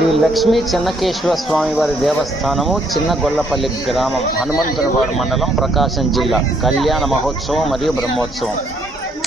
శ్రీ లక్ష్మీ చెన్నకేశ్వర స్వామి వారి దేవస్థానము చిన్నగొల్లపల్లి గ్రామం హనుమంతునివాడు మండలం ప్రకాశం జిల్లా కళ్యాణ మహోత్సవం మరియు బ్రహ్మోత్సవం.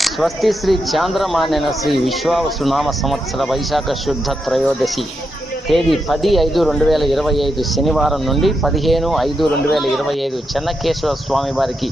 స్వస్తి శ్రీ చాంద్రమాన్యన శ్రీ విశ్వావసునామ సంవత్సర వైశాఖ శుద్ధ త్రయోదశి తేదీ పది ఐదు రెండు వేల ఇరవై ఐదు శనివారం నుండి పదిహేను ఐదు రెండు వేల ఇరవై ఐదు చెన్నకేశ్వర స్వామి వారికి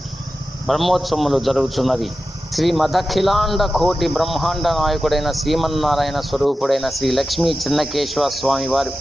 బ్రహ్మోత్సవములు జరుగుతున్నవి శ్రీ మదఖిలాండ కోటి బ్రహ్మాండ నాయకుడైన శ్రీమన్నారాయణ స్వరూపుడైన శ్రీ లక్ష్మీ చిన్నకేశవ స్వామి వారు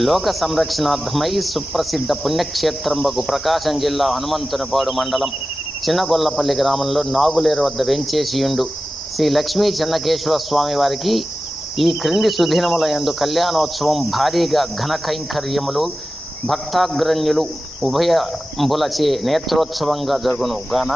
లోక సంరక్షణార్థమై సుప్రసిద్ధ పుణ్యక్షేత్రంబకు ప్రకాశం జిల్లా హనుమంతునిపాడు మండలం చిన్నగొల్లపల్లి గ్రామంలో నాగులేరు వద్ద వెంచేసియుండు. శ్రీ లక్ష్మీ చెన్నకేశ్వర స్వామి వారికి ఈ క్రింది సుదినముల యందు కళ్యాణోత్సవం భారీగా ఘన కైంకర్యములు భక్తాగ్రణ్యులు ఉభయంబులచే నేత్రోత్సవంగా జరుగును. గాన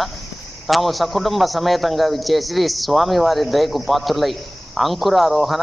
తాము సకుటుంబ సమేతంగా విచ్చేసి స్వామివారి దయకు పాత్రులై అంకురారోహణ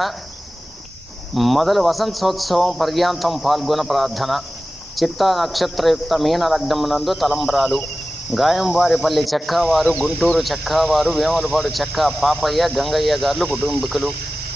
మొదలు వసంతోత్సవం పర్యాంతం పాల్గొన ప్రార్థన చిత్తా నక్షత్రయుక్త మీన లగ్నమునందు తలంబ్రాలు గాయంవారిపల్లి చెక్కావారు గుంటూరు చెక్కావారు వేములపాడు చెక్క పాపయ్య గంగయ్య గారులు కుటుంబీకులు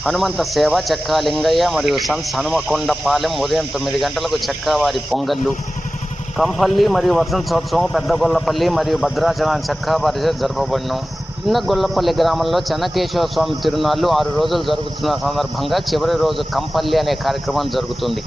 హనుమంత సేవ చెక్క లింగయ్య మరియు సన్స్ హనుమకొండ పాలెం ఉదయం తొమ్మిది గంటలకు చెక్కావారి పొంగళ్ళు కంపల్లి మరియు వసంతోత్సవం పెద్ద గొల్లపల్లి మరియు భద్రాచలం చక్కా పరిషత్ జరపబడును. చిన్న గొల్లపల్లి గ్రామంలో చెన్నకేశవ స్వామి తిరునాళ్ళు ఆరు రోజులు జరుగుతున్న సందర్భంగా చివరి రోజు కంపల్లి అనే కార్యక్రమం జరుగుతుంది.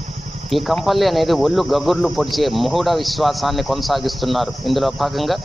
ఈ కంపల్లి అనేది ఒళ్ళు గగుర్లు పొడిచే ముహుడ విశ్వాసాన్ని కొనసాగిస్తున్నారు. ఇందులో భాగంగా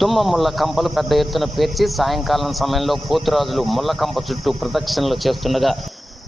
తుమ్మ ముళ్ళ కంపలు పెద్ద ఎత్తున పేర్చి సాయంకాలం సమయంలో పోతురాజులు ముళ్ళ కంప చుట్టూ ప్రదక్షిణలు చేస్తుండగా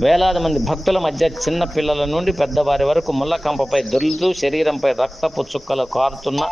వేలాది మంది భక్తుల మధ్య చిన్న పిల్లల నుండి పెద్దవారి వరకు ముళ్ళ కంపపై దొర్లుతూ శరీరంపై రక్తపు చుక్కలు కారుతున్న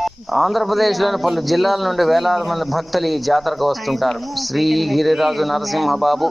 ఆంధ్రప్రదేశ్లోని పలు జిల్లాల నుండి వేలాది మంది భక్తులు ఈ జాతరకు వస్తుంటారు. శ్రీ గిరిరాజు నరసింహబాబు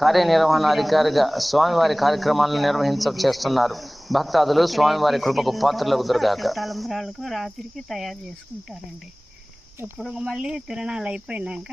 కార్యనిర్వహణాధికారిగా స్వామివారి కార్యక్రమాలను నిర్వహించ చేస్తున్నారు. భక్తాదులు స్వామివారి కృపకు పాత్రలకు తలంబరాలకు రాత్రికి తయారు చేసుకుంటారండి. ఇప్పుడు మళ్ళీ తిరణాలు అయిపోయినాక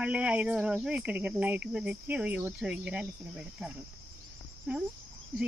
మళ్ళీ ఐదో రోజు ఇక్కడికి నైట్కి తెచ్చి ఈ ఉత్సవ విగ్రహాలు ఇక్కడ పెడతారు?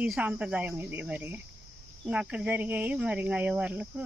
ఈ సాంప్రదాయం ఇది మరి. ఇంకా అక్కడ జరిగేవి మరి ఇంకా అయ్యవార్లకు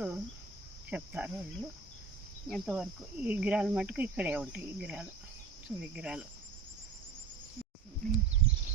చెప్తారు వాళ్ళు. ఎంతవరకు ఈ విగ్రహాలు మటుకు ఇక్కడే ఉంటాయి ఈ విగ్రహాలు ఉత్సవ విగ్రహాలు.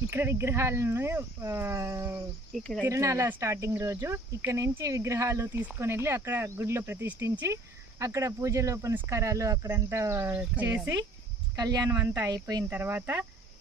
ఇక్కడ విగ్రహాలను ఇక్కడ తిరునాళ స్టార్టింగ్ రోజు ఇక్కడ నుంచి విగ్రహాలు తీసుకొని వెళ్ళి అక్కడ గుడిలో ప్రతిష్ఠించి అక్కడ పూజలు పునస్కారాలు అక్కడంతా చేసి కళ్యాణం అంతా అయిపోయిన తర్వాత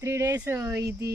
త్రీ డేస్ ఇది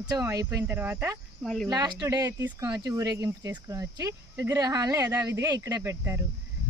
ఉత్సవం అయిపోయిన తర్వాత మళ్ళీ లాస్ట్ డే తీసుకొని వచ్చి ఊరేగింపు చేసుకొని వచ్చి విగ్రహాలను యథావిధిగా ఇక్కడే పెడతారు.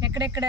ఎక్కడెక్కడ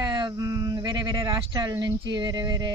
వేరే వేరే రాష్ట్రాల నుంచి వేరే వేరే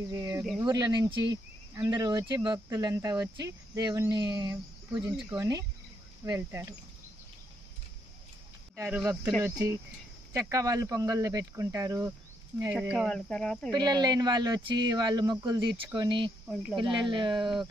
ఇది ఊర్ల నుంచి అందరూ వచ్చి భక్తులంతా వచ్చి దేవుణ్ణి పూజించుకొని వెళ్తారు. భక్తులు వచ్చి చెక్క వాళ్ళు పొంగళ్ళు పెట్టుకుంటారు. తర్వాత పిల్లలు లేని వాళ్ళు వచ్చి వాళ్ళు మొక్కులు తీర్చుకొని పిల్లలు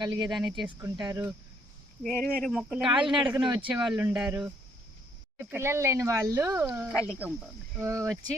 కలిగేదాన్ని చేసుకుంటారు. వేరు వేరు మొక్కలు కాలినడకన వచ్చే వాళ్ళు ఉండారు. పిల్లలు లేని వాళ్ళు వచ్చి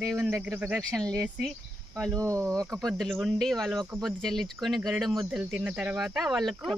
దేవుని దగ్గర ప్రదక్షిణలు చేసి వాళ్ళు ఒక పొద్దులు ఉండి వాళ్ళు ఒక పొద్దు చెల్లించుకొని గరుడ ముద్దలు తిన్న తర్వాత వాళ్ళకు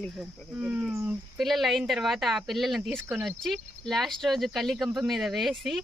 పిల్లలు అయిన తర్వాత ఆ పిల్లల్ని తీసుకొని వచ్చి లాస్ట్ రోజు కల్లికంప మీద వేసి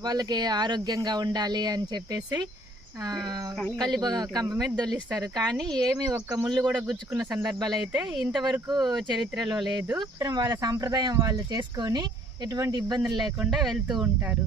వాళ్ళకి ఆరోగ్యంగా ఉండాలి అని చెప్పేసి కల్లి కంప మీద దొల్లిస్తారు. కానీ ఏమి ఒక్క ముళ్ళు కూడా గుచ్చుకున్న సందర్భాలు అయితే ఇంతవరకు చరిత్రలో లేదు. వాళ్ళ సాంప్రదాయం వాళ్ళు చేసుకొని ఎటువంటి ఇబ్బందులు లేకుండా వెళ్తూ ఉంటారు.